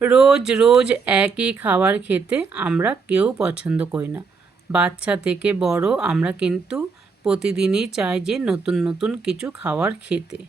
রোজ রোজ একই খাবার খেতে আমরা কেউ পছন্দ করি না। বাচ্চা থেকে বড় আমরা কিন্তু প্রতিদিনই চাই যে নতুন নতুন কিছু খাবার খেতে।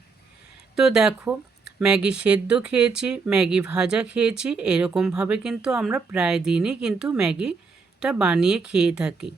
তো দেখো, ম্যাগি সেদ্ধ খেয়েছি, ম্যাগি ভাজা খেয়েছি, এরকমভাবে কিন্তু আমরা প্রায় দিনই কিন্তু ম্যাগিটা বানিয়ে খেয়ে থাকি।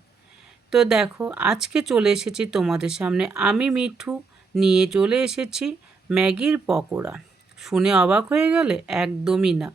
তো দেখো, আজকে চলে এসেছি তোমাদের সামনে। আমি মিঠু, নিয়ে চলে এসেছি ম্যাগির পকোড়া। শুনে অবাক হয়ে গেলে? একদমই না।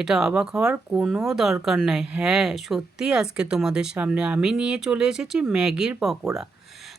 এটা অবাক হওয়ার কোনো দরকার নাই। হ্যাঁ সত্যি আজকে তোমাদের সামনে আমি নিয়ে চলে এসেছি ম্যাগির পকোড়া।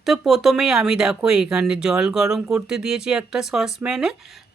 তো প্রথমেই আমি দেখো, এখানে জল গরম করতে দিয়েছি একটা সসম্যানে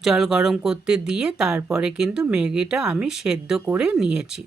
জল গরম করতে দিয়ে তারপরে কিন্তু ম্যাগিটা আমি সেদ্ধ করে নিয়েছি।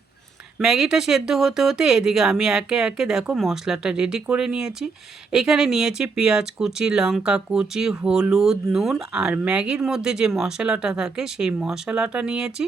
ম্যাগিটা সেদ্ধ হতে হতে এদিকে আমি একে একে দেখো মশলাটা রেডি করে নিয়েছি। এখানে নিয়েছি পেঁয়াজ কুচি, লঙ্কা কুচি, হলুদ, নুন আর ম্যাগির মধ্যে যে মশলাটা থাকে সেই মশলাটা নিয়েছি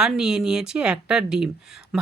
আর নিয়ে নিয়েছি একটা ডিম।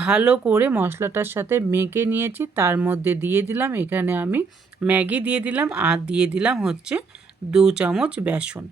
ভালো করে মশলাটার সাথে মেখে নিয়েছি, তার মধ্যে দিয়ে দিলাম, এখানে আমি ম্যাগি দিয়ে দিলাম আর দিয়ে দিলাম হচ্ছে দু চামচ বেসন।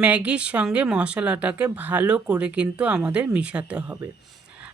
ম্যাগির সঙ্গে মশলাটাকে ভালো করে কিন্তু আমাদের মিশাতে হবে।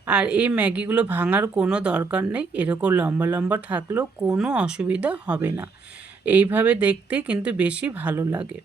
আর এই ম্যাগিগুলো ভাঙার কোনো দরকার নেই, এরকম লম্বা লম্বা থাকলেও কোনো অসুবিধা হবে না। এইভাবে দেখতে কিন্তু বেশি ভালো লাগে।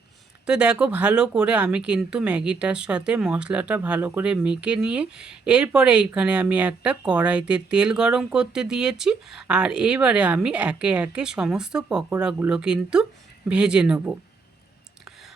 তো দেখো ভালো করে আমি কিন্তু ম্যাগিটার সাথে মশলাটা ভালো করে মেখে নিয়ে, এরপরে এইখানে আমি একটা কড়াইতে তেল গরম করতে দিয়েছি আর এইবারে আমি একে একে সমস্ত পকোড়াগুলো কিন্তু ভেজে নেব।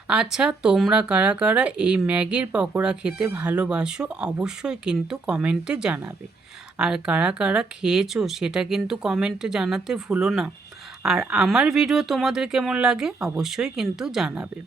আচ্ছা তোমরা কারা কারা এই ম্যাগির পকোড়া খেতে ভালোবাসো অবশ্যই কিন্তু কমেন্টে জানাবে। আর কারা কারা খেয়েছো সেটা কিন্তু কমেন্টে জানাতে ভুলো না। আর আমার ভিডিও তোমাদের কেমন লাগে অবশ্যই কিন্তু জানাবে।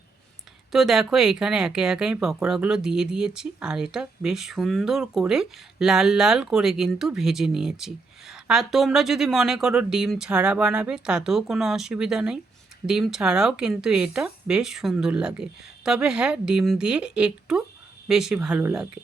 তো দেখো, এখানে একে একে আমি পকোড়াগুলো দিয়ে দিয়েছি আর এটা বেশ সুন্দর করে লাল লাল করে কিন্তু ভেজে নিয়েছি। আর তোমরা যদি মনে করো ডিম ছাড়া বানাবে তাতেও কোনো অসুবিধা নেই। ডিম ছাড়াও কিন্তু এটা বেশ সুন্দর লাগে। তবে হ্যাঁ ডিম দিয়ে একটু বেশি ভালো লাগে।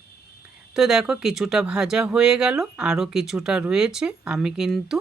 তো দেখো কিছুটা ভাজা হয়ে গেল আরও কিছুটা রয়েছে, আমি কিন্তু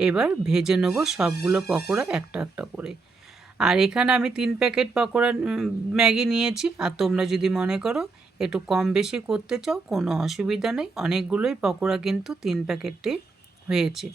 এবার ভেজে নেব সবগুলো পকোড়া একটা একটা করে। আর এখানে আমি তিন প্যাকেট পকোড়া ম্যাগি নিয়েছি, আর তোমরা যদি মনে করো একটু কম বেশি করতে চাও, কোনো অসুবিধা নেই, অনেকগুলোই পকোড়া কিন্তু তিন প্যাকেটে হয়েছে।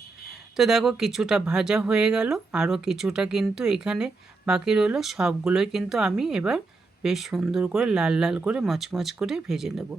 তো দেখো কিছুটা ভাজা হয়ে গেল আরও কিছুটা কিন্তু এখানে বাকি রইল। সবগুলোই কিন্তু আমি এবার বেশ সুন্দর করে লাল লাল করে মচমচ করে ভেজে নেব।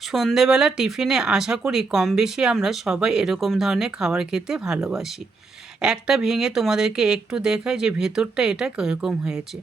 সন্ধেবেলা টিফিনে আশা করি কম বেশি আমরা সবাই এরকম ধরনের খাবার খেতে ভালোবাসি। একটা ভেঙে তোমাদেরকে একটু দেখাই যে ভেতরটা এটা কীরকম হয়েছে।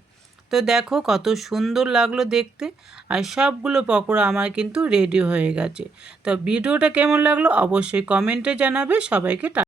তো দেখো কত সুন্দর লাগল দেখতে, আর সবগুলো পকোড়া আমার কিন্তু রেডি হয়ে গেছে। তো ভিডিওটা কেমন লাগল অবশ্যই কমেন্টে জানাবে, সবাইকে